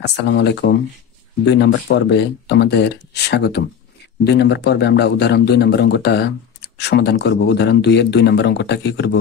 আসসালামু আলাইকুম। দুই নম্বর পর্বে তোমাদের স্বাগতম। দুই নম্বর পর্বে আমরা উদাহরণ দুই নম্বর অঙ্কটা সমাধান করব। উদাহরণ দুই এর দুই নম্বর অঙ্কটা কি করব?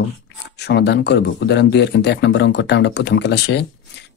সমাধান করব। উদাহরণ দুই এর কিন্তু এক নম্বর অঙ্কটা আমরা প্রথম ক্লাসে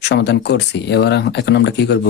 সমাধান করছি। এবার এখন আমরা কি করব?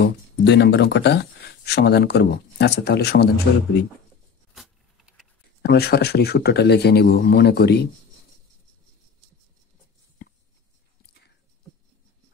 দুই নম্বর অঙ্কটা সমাধান করব। আচ্ছা তাহলে সমাধান শুরু করি। আমরা সরাসরি সূত্রটা লিখে নিব। মনে করি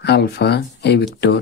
আলফা এ vector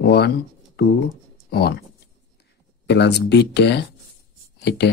one two one plus beta এটা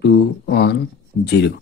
two one zero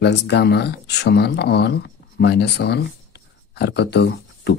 plus gamma সমান ওয়ান মাইনাস ওয়ান আর কত টু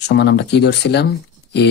সমান আমরা কি ধরছিলাম? এ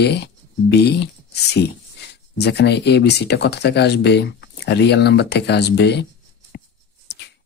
বি সি যেখানে এ বি সিটা কোথা থেকে আসবে? রিয়েল নাম্বার থেকে আসবে।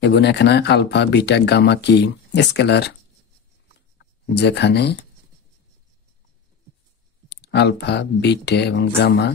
এবং এখানে আলফা বিটা গামা কি? স্কেলার যেখানে আলফা, বিটে এবং গামা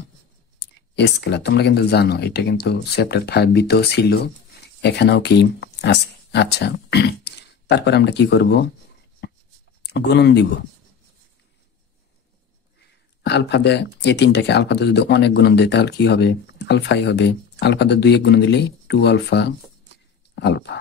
স্কেলার। তোমরা কিন্তু জানো, এটা কিন্তু চ্যাপ্টার ফাইভ বিতেও ছিল, এখানেও কি আছে। আচ্ছা তারপর আমরা কি করব? গুণন দিব। আলফা দে, এই তিনটাকে আলফা যদি অনেক গুণন দেয়, তাহলে কি হবে? আলফাই হবে। আলফা দে দুই এক গুণন দিলে টু আলফা আলফা।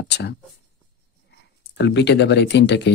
আচ্ছা তাহলে বিটে দেবার এই তিনটাকে,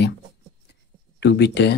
টু বিটে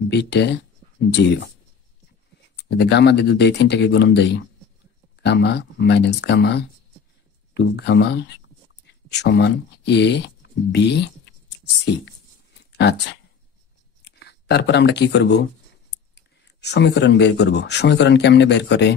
বিটে যদি গামা দিয়ে যদি এই তিনটাকে গুণন দেই। Gamma minus gamma two gamma সমান এ বি সি আচ্ছা। তারপর আমরা কি করব? সমীকরণ বের করব। সমীকরণ কেমনে বের করে?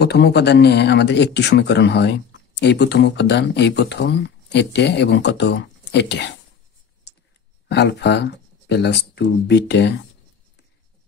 প্রথম উপাদান নিয়ে আমাদের একটি সমীকরণ হয়। এই প্রথম উপাদান, এই প্রথম, এটে এবং কত? এটে। Alpha plus two beta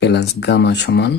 plus gamma সমান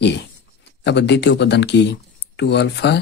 এ। তারপর দ্বিতীয় উপাদান কি? Two alpha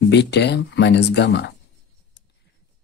beta minus gamma.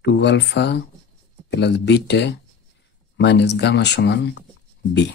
Two alpha plus beta minus gamma সমান বি।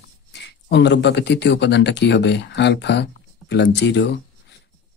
অনুরূপভাবে তৃতীয় উপাদানটা কি হবে? Alpha plus zero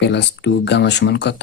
plus two gamma সমান কত?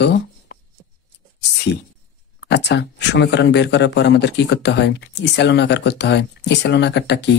সি। আচ্ছা সমীকরণ বের করার পর আমাদের কি করতে হয়? ইসালন আকার করতে হয়। ইসালন আকারটা কি?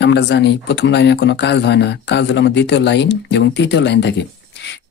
আমরা জানি প্রথম লাইনে কোনো কাজ হয় না। কাজ হলো আমার দ্বিতীয় লাইন এবং তৃতীয় লাইন থাকে।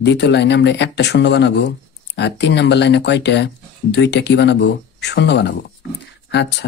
দ্বিতীয় লাইনে আমরা একটা শূন্য বানাবো আর তিন নাম্বার লাইনে কয়টা? দুইটা কি বানাবো? শূন্য বানাবো। আচ্ছা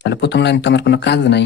তাহলে প্রথম লাইন তো আমার কোনো কাজ নাই।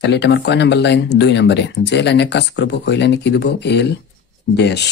তাহলে এটা আমার কয় নাম্বার লাইন? দুই নাম্বারে। যে লাইনে কাজ করব, ওই লাইনে কি দেবো? এল ড্যাশ।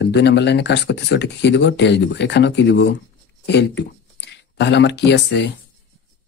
দুই নাম্বার লাইনে কাজ করতেছে, ওটাকে কি দেবো? ড্যাশ দিব। এখানেও কি দিব? এল টু তাহলে আমার কি আছে?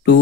টু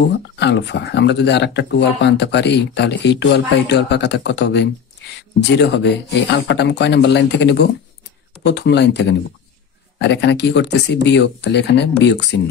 আলফা আমরা যদি আর একটা টু আলফা আনতে পারি, তাহলে এই টু আলফা এই টু আলফা কাতে কত হবে? জিরো হবে। এই আলফাটা আমি কয় নাম্বার লাইন থেকে নিব? প্রথম লাইন থেকে নিব। আর এখানে কি করতেছি? বিয়োগ। তাহলে এখানে বিয়োগ চিহ্ন।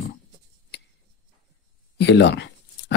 এলন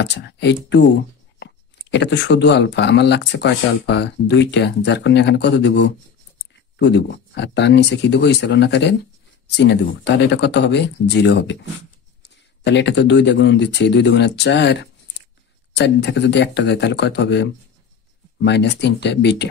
আচ্ছা এই টু এটা তো শুধু আলফা আমার লাগছে কয়টা আলফা দুইটা। যার কারণে এখানে কত দিব? টু দিব। আর তার নিচে কি দেবো? ইসেলন আকারে চিহ্ন দেবো। তাহলে এটা কত হবে? জিরো হবে। তাহলে এটা তো দুই দ্বিগুণ দিচ্ছে। দুই দ্বিগুণের চার। চার থেকে যদি একটা যায় তাহলে কত হবে? মাইনাস তিনটে বিটে।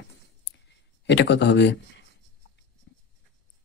এটা কত হবে?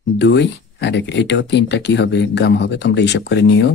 দুই। আর এক এটাও তিনটা কি হবে? গাম হবে। তোমরা হিসাব করে নিও।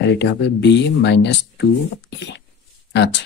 আর এটা হবে বি মাইনাস টু এ আচ্ছা।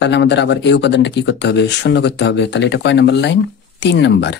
তাহলে আমাদের আবার এই উপাদানটা কি করতে হবে? শূন্য করতে হবে। তাহলে এটা কয় নাম্বার লাইন? তিন নাম্বার।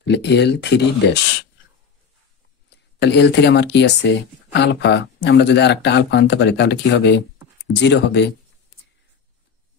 তাহলে এল থ্রি ড্যাশ তাহলে এল থ্রি আমার কি আছে? আলফা আমরা যদি আর একটা আলফা আনতে পারি, তাহলে কি হবে? জিরো হবে।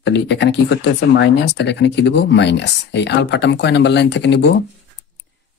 তাহলে এখানে কি করতে হচ্ছে মাইনাস তাহলে এখানে কি দেবো? মাইনাস এই আলফাটা আমি কয় নাম্বার লাইন থেকে নিব?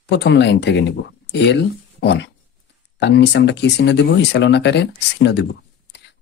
প্রথম লাইন থেকে নিব। এল ওয়ান তার নিচে আমরা কি চিহ্ন দেবো? ইসালন আকারে চিহ্ন দেব।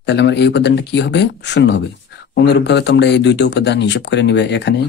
তাহলে আমার এই উপাদানটা কি হবে? শূন্য হবে। অনুরূপ ভাবে তোমরা এই দুইটা উপাদান হিসাব করে নিবে এখানে।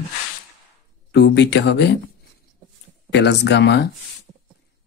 টু বিটে হবে, plus gamma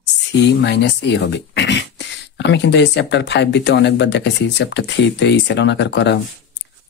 C minus A হবে। আমি কিন্তু এই চ্যাপ্টার ফাইভ বিতে অনেকবার দেখেছি চ্যাপ্টার থ্রিতে ইসেলন আকার করা।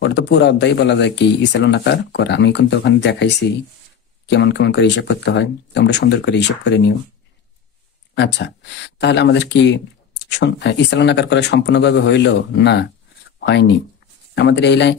ওটা তো পুরো অধ্যায় বলা যায় কি ইসেলন আকার করা। আমি কিন্তু ওখানে দেখাইছি কেমন কেমন করে হিসাব করতে হয়। তোমরা সুন্দর করে হিসাব করে নিও। আচ্ছা তাহলে আমাদের কি ইসেলন আকার করা সম্পূর্ণভাবে হইল? না, হয়নি। আমাদের এই লাইন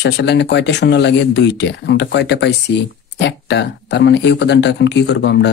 শেষের লাইনে কয়টা শূন্য লাগে? দুইটা। আমরা কয়টা পাইছি? একটা। তার মানে এই উপাদানটা এখন কি করব আমরা?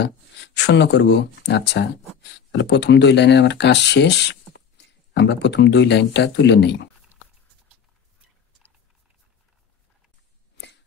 শূন্য করব। আচ্ছা তাহলে প্রথম দুই লাইনের আমার কাজ শেষ। আমরা প্রথম দুই লাইনটা তুলে নেই।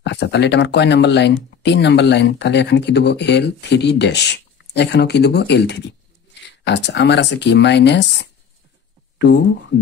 আচ্ছা তাহলে এটা আমার কয় নাম্বার লাইন? তিন নাম্বার লাইন। তাহলে এখানে কি দেবো? এল থ্রি ড্যাশ এখানেও কি দেবো? এল থ্রি আচ্ছা আমার আছে কি? মাইনাস টু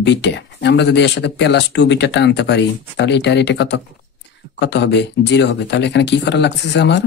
বিটে আমরা যদি এর সাথে প্লাস টু বিটেটা আনতে পারি, তাহলে এটা এটা কত? কত হবে? জিরো হবে। তাহলে এখানে কি করা লাগতেছে আমার?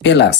প্লাস।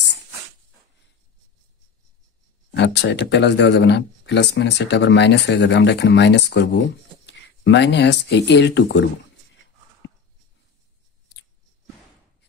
আচ্ছা এটা প্লাস দেওয়া যাবে না। প্লাস মাইনাস এটা আবার মাইনাস হয়ে যাবে। আমরা এখানে মাইনাস করব। মাইনাস এই এল টু করব।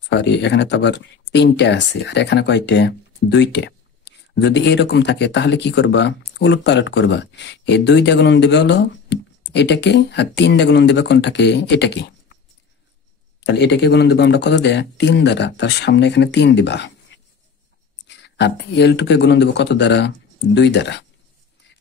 সরি এখানে তো আবার তিনটে আছে। আর এখানে কয়টে? দুইটে। যদি এরকম থাকে, তাহলে কি করবা? উলট পালট করবা। এই দুই গুণন দেবে হলো এটাকে, আর তিন গুণন দেবে কোনটাকে? এটাকে। তাহলে এটাকে গুণন দেবো আমরা কত দেয়া? তিন দ্বারা। তার সামনে এখানে তিন দিবা। আর এল টু কে গুণন দেবো কত দ্বারা? দুই দ্বারা।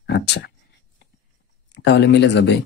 আচ্ছা। তাহলে মিলে যাবে।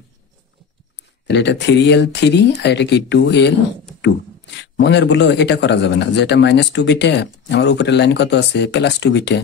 তাহলে এটা থ্রি এল থ্রি আর এটা কি টু এল টু মনের বলো এটা করা যাবে না। যে এটা মাইনাস টু বিটে আমার উপরের লাইন কত আছে? প্লাস টু বিটে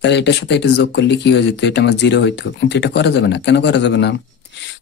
তাহলে এটার সাথে এটা যোগ করলে কি হয়ে যেত? এটা আমার জিরো হইতো। কিন্তু এটা করা যাবে না। কেন করা যাবে না?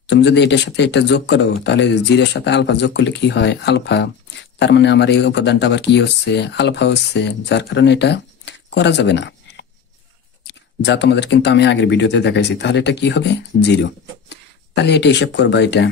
তুমি যদি এটার সাথে এটা যোগ করো, তাহলে জিরোর সাথে আলফা যোগ করলে কি হয়? আলফা। তার মানে আমার এই উপাদানটা আবার কি হচ্ছে? আলফা হচ্ছে, যার কারণে এটা করা যাবে না। যা তোমাদের কিন্তু আমি আগের ভিডিওতে দেখাইছি। তাহলে এটা কি হবে? জিরো। তাহলে এটা হিসাব করবা এটা।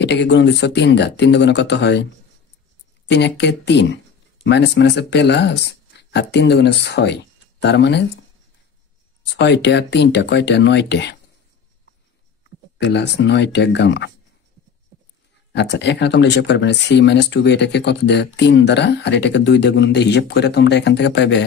এটাকে গুণ দিচ্ছ তিন দা তিন দুগুণে কত হয়? তিন একে তিন। মাইনাস মাইনাসে প্লাস আর তিন দুগুণে ছয়। তার মানে ছয়টা আর তিনটা, কয়টা? নয়টা। প্লাস নয়টা গামা। আচ্ছা এখানে তোমরা হিসাব করবে সি মাইনাস টু বি এটাকে কত দেয়? তিন দ্বারা, আর এটাকে দুই দিয়ে গুণ দিয়ে হিসাব করে তোমরা এখান থেকে পাবে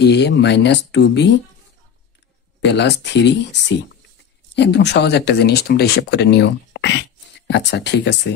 A minus two B plus three C একদম সহজ একটা জিনিস, তোমরা হিসাব করে নিও। আচ্ছা ঠিক আছে।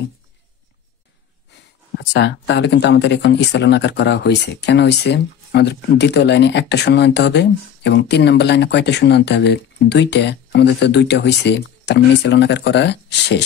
আচ্ছা তাহলে কিন্তু আমাদের এখন ইসলন আকার করা হয়েছে। কেন হয়েছে? আমাদের দ্বিতীয় লাইনে একটা শূন্য আনতে হবে এবং তিন নম্বর লাইনে কয়টা শূন্য আনতে হবে? দুইটা। আমাদের তো দুইটা হয়েছে। তার মানে ইসলন আকার করা শেষ।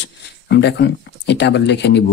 আমরা এখন এটা আবার লিখে নিব।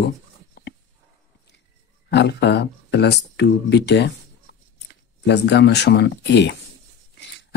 Alpha plus two beta plus gamma সমান এ।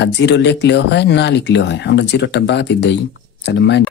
আর জিরো লিখলেও হয়, না লিখলেও হয়। আমরা জিরোটা বাদই দেই, তাহলে মাইন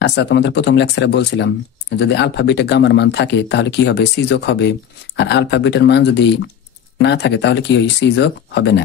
আচ্ছা তোমাদের প্রথম লেকচারে বলছিলাম, যদি আলফা বিটা গামার মান থাকে, তাহলে কি হবে? সিযোগ হবে। আর আলফা বিটার মান যদি না থাকে, তাহলে কি হয় সিযোগ হবে না?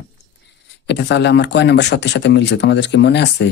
এটা তাহলে আমার কয় নাম্বার সত্যের সাথে মিলছে? তোমাদের কি মনে আছে?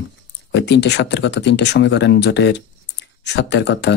ওই তিনটে সত্যের কথা, তিনটে সমীকরণ জোটের সত্যের কথা।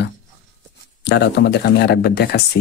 দ্বারা তোমাদের আমি আর একবার দেখাচ্ছি।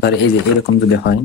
ধরো এই যে এরকম যদি হয়,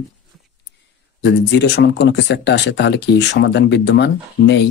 যদি জিরো সমান কোনো কিছু একটা আসে, তাহলে কি সমাধান বিদ্যমান? নেই।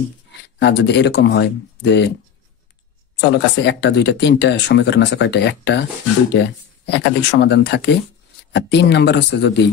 আর যদি এরকম হয় যে চলো কাছে একটা, দুইটা, তিনটা সমীকরণ আছে, কয়টা? একটা, দুইটা। একাধিক সমাধান থাকে। আর তিন নাম্বার হচ্ছে যদি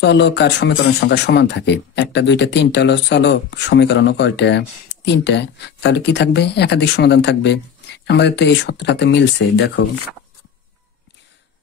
চলক আর সমীকরণ সংখ্যা সমান থাকে। একটা, দুইটা, তিনটা হলো চলক, সমীকরণ কয়টা? তিনটা। তাহলে কি থাকবে? একাধিক সমাধান থাকবে। আমাদের তো এই সত্যটাতে মিলছে, দেখো।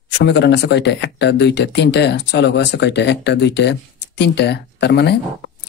সমীকরণ আছে কয়টা? একটা, দুইটা, তিনটা, চলক আছে কয়টা? একটা, দুইটা, তিনটা। তার মানে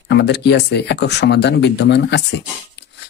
আমাদের কি আছে? একক সমাধান বিদ্যমান আছে।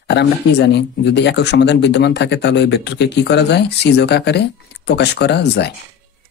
আর আমরা কি জানি? যদি একক সমাধান বিদ্যমান থাকে, তাহলে ওই ভেক্টরকে কি করা যায়? সিজক আকারে প্রকাশ করা যায়।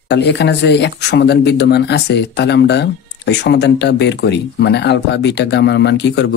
তাহলে এখানে যে একক সমাধান বিদ্যমান আছে, তাহলে আমরা ওই সমাধানটা বের করি। মানে আলফা, বিটা, গামার মান কি করব?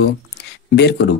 বের করব।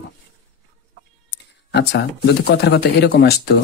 আচ্ছা যদি কথার কথা এরকম আসতো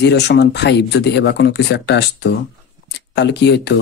জিরো সমান ফাইভ যদি এবার কোনো কিছু একটা আসতো, তাহলে কি হইতো?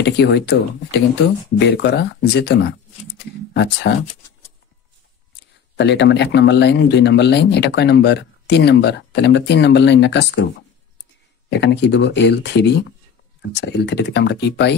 এটা কি হইতো? এটা কিন্তু বের করা যেত না। আচ্ছা তাহলে এটা আমার এক নাম্বার লাইন, দুই নাম্বার লাইন, এটা কয় নাম্বার? তিন নাম্বার। তাহলে আমরা তিন নাম্বার লাইন না কাজ করব। এখানে কি দেবো? এল থ্রি আচ্ছা এল থ্রি থেকে আমরা কি পাই?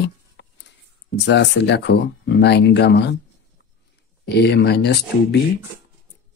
যা আছে লেখো nine gamma A minus two B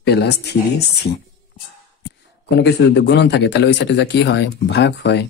plus three C কোনো কিছু যদি গুণন থাকে, তাহলে ওই সাইডে যা কি হয়? ভাগ হয়।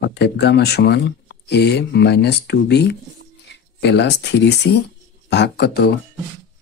অর্থাৎ গামা সমান A minus two B plus three C ভাগ কত?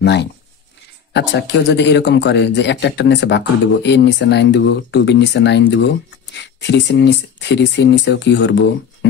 নাইন আচ্ছা কেউ যদি এরকম করে যে একটা একটা নিচে ভাগ করে দেবো এর নিচে নাইন দেবো টু বির নিচে নাইন দেবো থ্রি সির নিচে থ্রি সির নিচেও কি করব?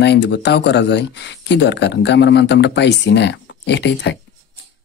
নাইন দেবো, তাও করা যায়। কি দরকার? গামার মান তো আমরা পাইছি, না? এটাই থাক।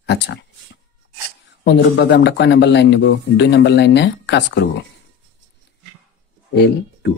আচ্ছা। অনুরূপ ভাবে আমরা কয় নাম্বার লাইন নেব? দুই নাম্বার লাইনে কাজ করব। এল টু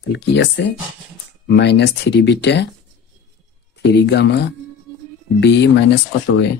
তাহলে কি আছে? Minus three beta three gamma B minus কত এ?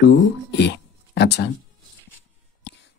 টু এ আচ্ছা।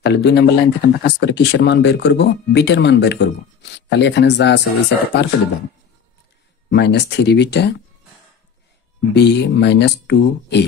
তাহলে দুই নম্বর লাইন থেকে আমরা কাজ করে কিসের মান বের করব? বিটের মান বের করব। তাহলে এখানে যা আছে, ওই পার করে দাও minus three beta B minus two A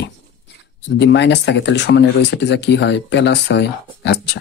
যদি মাইনাস থাকে, তাহলে সমানের ওই যা কি হয়? প্লাস হয়। আচ্ছা।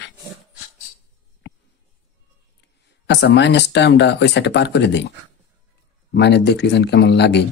আচ্ছা মাইনাসটা আমরা ওই সাইডে পার করে দেই। মাইনাস দেখলে যেন কেমন লাগে।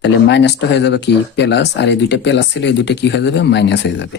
তাহলে মাইনাসটা হয়ে যাবে কি? প্লাস আর এই দুইটা প্লাস ছিল, এই দুইটা কি হয়ে যাবে? মাইনাস হয়ে যাবে।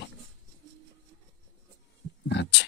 আচ্ছা।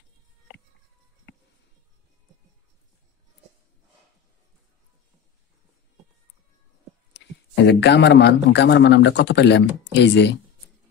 এই যে গামার মান গামার মান আমরা কত পেলাম? এই যে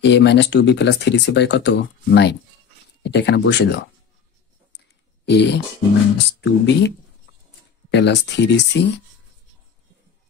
A minus two B plus three C by কত? নাইন এটা এখানে বসে দাও। A minus two B plus three C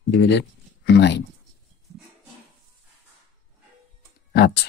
divided nine আচ্ছা।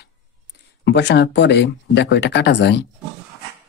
বসানোর পরে দেখো এটা কাটা যায়।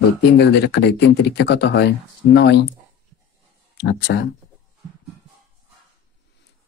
ওই তিন যদি তিন তিরিখে কত হয়? নয়। আচ্ছা।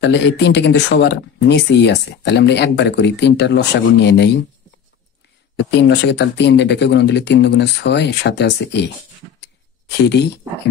তাহলে এই তিনটা কিন্তু সবার নিচেই আছে। তাহলে আমরা একবারে করি, তিনটার লসাগু নিয়ে নেই। তিন লসাগু, তাহলে তিন বেঁকে গুণ দিলে তিন দুগুণে ছয়, সাথে আছে A. Three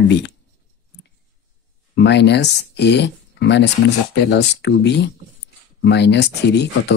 B. Minus A, minus minus plus two B, minus three কত?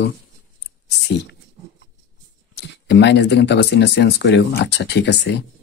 সি। মাইনাস দিয়ে কিন্তু আবার চিহ্ন চেঞ্জ করেও আচ্ছা ঠিক আছে।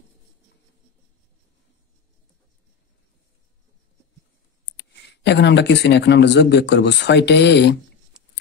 এখন আমরা কিছু না, এখন আমরা যোগ বিয়োগ করব। ছয়টা এ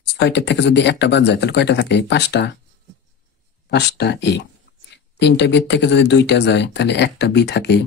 ছয়টা থেকে যদি একটা বাদ যায়, তাহলে কয়টা থাকে? পাঁচটা। পাঁচটা এ। তিনটা বি থেকে যদি দুইটা যায়, তাহলে একটা বি থাকে।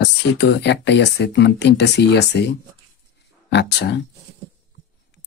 আর সি তো একটাই আছে মানে তিনটা সি আছে। আচ্ছা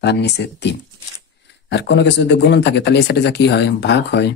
তার নিচে তিন। আর কোনো কিছু যদি গুণন থাকে, তাহলে এই সাইডে যা কি হয়? ভাগ হয়।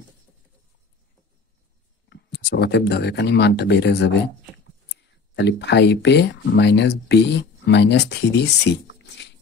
আচ্ছা অতএব দাও এখানে মানটা বেড়ে যাবে। তাহলে five A minus B minus three C.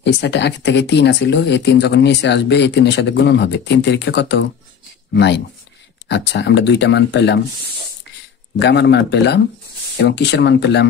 এই সাইডে আগে থেকে তিন আছিল, এই তিন যখন নিচে আসবে, এই তিনের সাথে গুণন হবে। তিন তারিখে কত? নাইন। আচ্ছা আমরা দুইটা মান পেলাম। গামার মান পেলাম এবং কিসের মান পেলাম?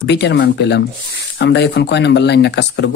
বিটার মান পেলাম। আমরা এখন কয় নাম্বার লাইন না কাজ করব?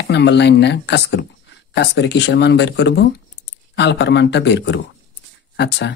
এক নাম্বার লাইন না কাজ করব। কাজ করে কিসের মান বের করব? আলফার মানটা বের করব। আচ্ছা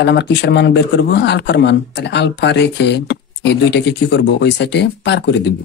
তাহলে আমার কিসের মান বের করব? আলফার মান। তাহলে আলফা রেখে এই দুইটাকে কি করব? ওই সাইডে পার করে দিব।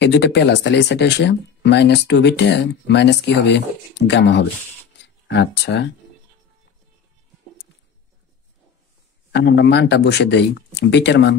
এই দুইটা প্লাস, তাহলে এই সাইডে এসে মাইনাস টু বিটে মাইনাস কি হবে? গামা হবে। আচ্ছা। আর আমরা মানটা বসে দেই। বিটার মান।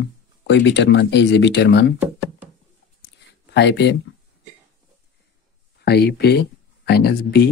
ওই বিটার মান? এই যে বিটার মান। Five A five A minus B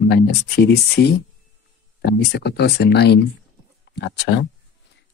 minus three C তার নিচে কত আছে নাইন আচ্ছা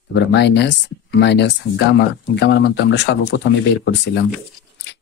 তারপরে মাইনাস মাইনাস গামা গামার মান তো আমরা সর্বপ্রথমে বের করছিলাম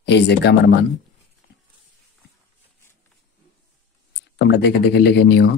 এই যে গামার মান তোমরা দেখে দেখে লিখে নিও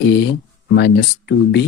A minus two B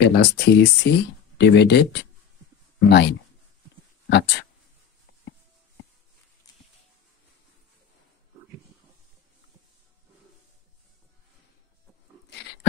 plus three C divided nine আচ্ছা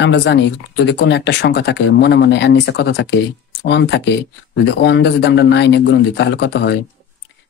আমরা জানি যদি কোনো একটা সংখ্যা থাকে, মনে মনে এর নিচে কত থাকে? ওয়ান থাকে। যদি ওয়ান দিয়ে যদি আমরা নাইনে গুণ দিই, তাহলে কত হয়?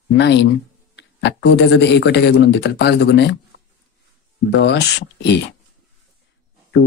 নাইন আর টু দিয়ে যদি এই কয়টাকে গুণ দিই, তাহলে পাঁচ দুগুণে দশ এ। টু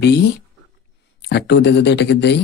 বি আর টু দিয়ে যদি এটাকে দেই,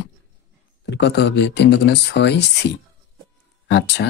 তাহলে কত হবে? তিন দুগুণে ছয় সি আচ্ছা।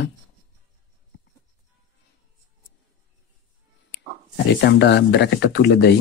আর এটা আমরা ব্র্যাকেটটা তুলে দেই।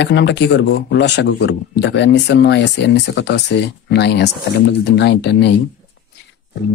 এখন আমরা কি করব? লসাগু করব। দেখো, এর নিচে নয় আছে, এর নিচে কত আছে? নাইন আছে। তাহলে আমরা যদি নাইনটা নেই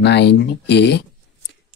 নাইন এ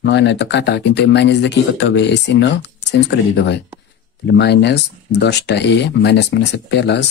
নয় নয় তো কাটা, কিন্তু এই মাইনাস দিয়ে কি করতে হবে? এই চিহ্ন চেঞ্জ করে দিতে হয়। তাহলে মাইনাস দশটা এ মাইনাস মাইনাসে প্লাস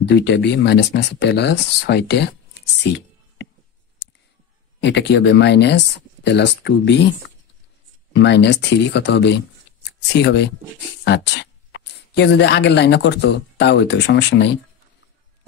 দুইটা বি মাইনাস মাইনাসে প্লাস ছয়টা সি এটা কি হবে? Minus plus two B minus three কত হবে? সি হবে। আচ্ছা। কেউ যদি আগের লাইনে করতো, তাও হইতো, সমস্যা নাই।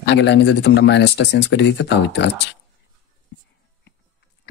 আগের লাইনে যদি তোমরা মাইনাসটা চেঞ্জ করে দিতে, তাও হইতো আচ্ছা।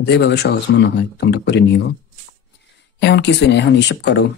যেভাবে সহজ মনে হয়, তোমরা করে নিও। এখন কিছুই না এখন হিসাব করো।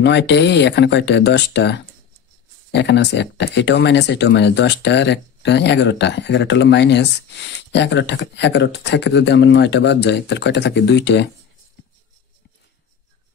নয়টাই এখানে কয়টা? দশটা। এখানে আছে একটা। এটাও মাইনাস এটাও মাইনাস দশটা আর একটা, এগারোটা। এগারোটা হলো মাইনাস এগারোটা এগারোটা থেকে যদি আমার নয়টা বাদ যায়, তাহলে কয়টা থাকে? দুইটে।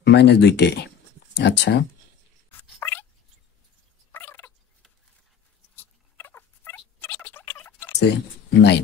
মাইনাস দুইটে আচ্ছা। নাইন।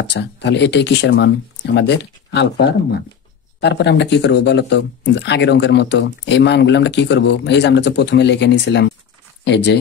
আচ্ছা তাহলে এটাই কিসের মান? আমাদের আলফার মান। তারপরে আমরা কি করব বলতো আগের অঙ্কের মতো এই মানগুলো আমরা কি করব? এই যে আমরা তো প্রথমে লিখে নিয়েছিলাম। এই যে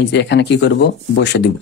এই যে এখানে কি করব? বসে দিব।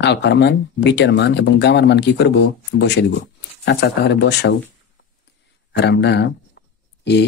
আলফার মান, বিটার মান এবং গামার মান কি করব? বসে দিব। আচ্ছা তাহলে বসাও। আর আমরা এ,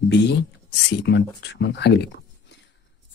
বি, সি, মান আগে লিখব।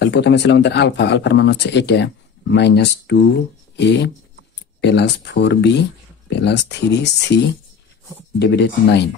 তাহলে প্রথমে ছিল আমাদের আলফা, আলফার মান হচ্ছে এটা minus two A plus four B plus three C divided nine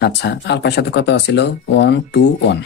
আচ্ছা আলফার সাথে কত ছিল ওয়ান টু ওয়ান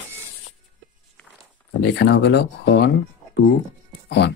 তাহলে এখানে হবে ওয়ান টু ওয়ান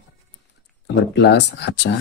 তারপর প্লাস আচ্ছা।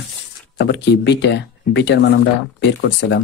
তারপর কি? বিটা, বিটার মান আমরা বের করছিলাম।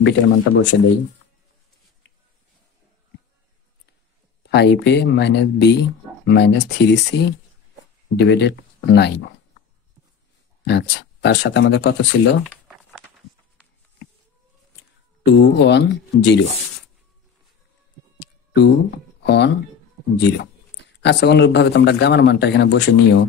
বিটার মানটা বসে দেই। Five A minus B minus three C divided nine আচ্ছা তার সাথে আমাদের কত ছিল? Two one zero two one zero আচ্ছা অনুরূপ ভাবে তোমরা গামার মানটা এখানে বসে নিও।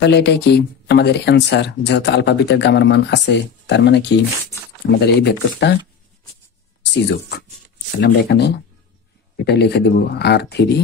তাহলে এটাই কি? আমাদের অ্যান্সার যেহেতু আলফা বিটার গামার মান আছে, তার মানে কি? আমাদের এই ভেক্টরটা সিযোগ তাহলে আমরা এখানে এটা লিখে দেব আর থ্রি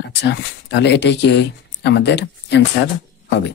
আচ্ছা তাহলে এটাই কি আমাদের অ্যান্সার হবে।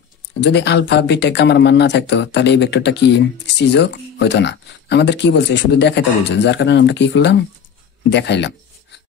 যদি আলফা, বিটা, গামার মান না থাকতো, তাহলে এই ভেক্টরটা কি সিযোগ হইতো না। আমাদের কি বলছে? শুধু দেখাইতে বলছে, যার কারণে আমরা কি করলাম? দেখাইলাম।